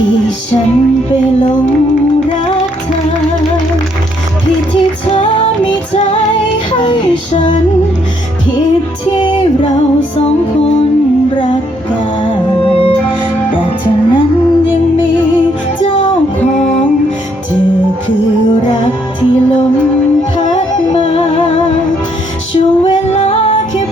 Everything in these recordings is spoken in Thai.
ที่ฉันไปหลงรักเธอผิดที่เธอมีใจให้ฉันผิดที่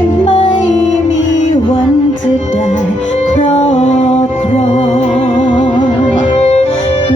ที่ไม่มีวันจะได้ครอบครอง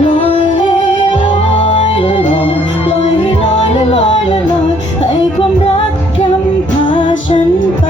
ลอยลอยละลอยลอยลอยลอยลอยให้ความรักกำพาฉันไป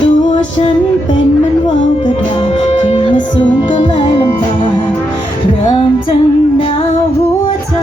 ตัวฉันเป็นเหมันว่าวกระดาษขึ้นมาสูงก็เลยลำบากเริ่มจะหนาวหัวใจ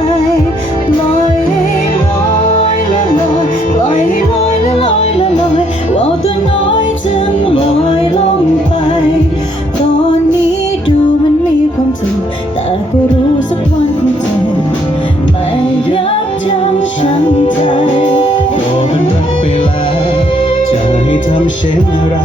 เช่นอะไร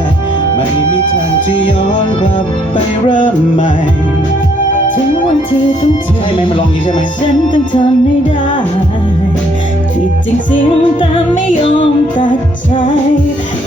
ไม่มีทางที่ย้อนกลับไปเริ่มใหม่ถึงวันที่ต้องเจ็ใช่ไหมบมันร้องอย่างนี้ใช่ไหมฉันต้องทำให้ได้ผิดจริงๆแต่ไม่ยอมตัดใจ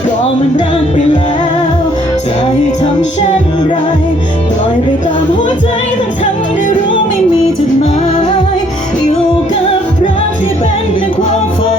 ก็มันรักไปแล้วจะให้ทำเช่นไรปล่อยไปตามหัวใจทั้งทั้งๆได้รู้ไม่มีจุดหมายอยู่กับรักที่เป็นเพียงความฝัน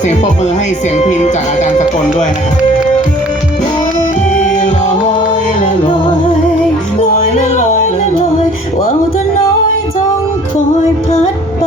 เสียงปรบมือให้เสียงพินจากอาจารย์สกลด้วยนะครับว่าวตัวน้อยต้องคอยพัดไป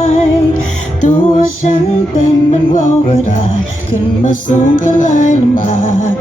ตัวฉันเป็นมันว่าวกระดาษขึ้นมาสูงก็เลยลำบาก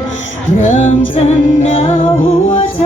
เริ่มจะหนาวหัวใจ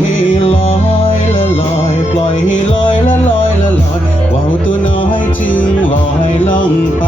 ให้ลอยละลอยปล่อยให้ลอยละลอยละลอยว่าวตัวน้อยจึงลอยล่องไป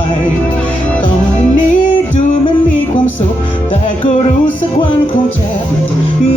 สักวันคงเจ็บ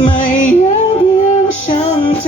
ไม่ยับยั้งชั่งใจ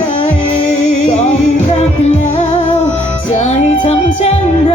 ก็รักแล้วจะให้ทำเช่นไร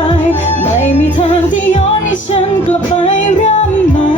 ไม่มีทางที่ย้อนให้ฉันกลับไปเริ่มใหม่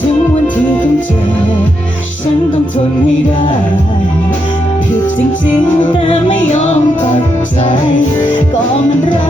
ถึงวันที่ต้องเจ็บฉันต้องทนให้ได้ผิดจริงๆแต่ไม่ยอมตัดใจ ก็มันรัก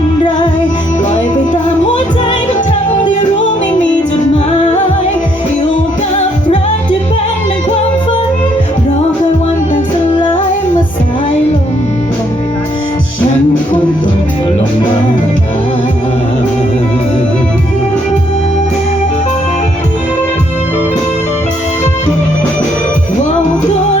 Вау,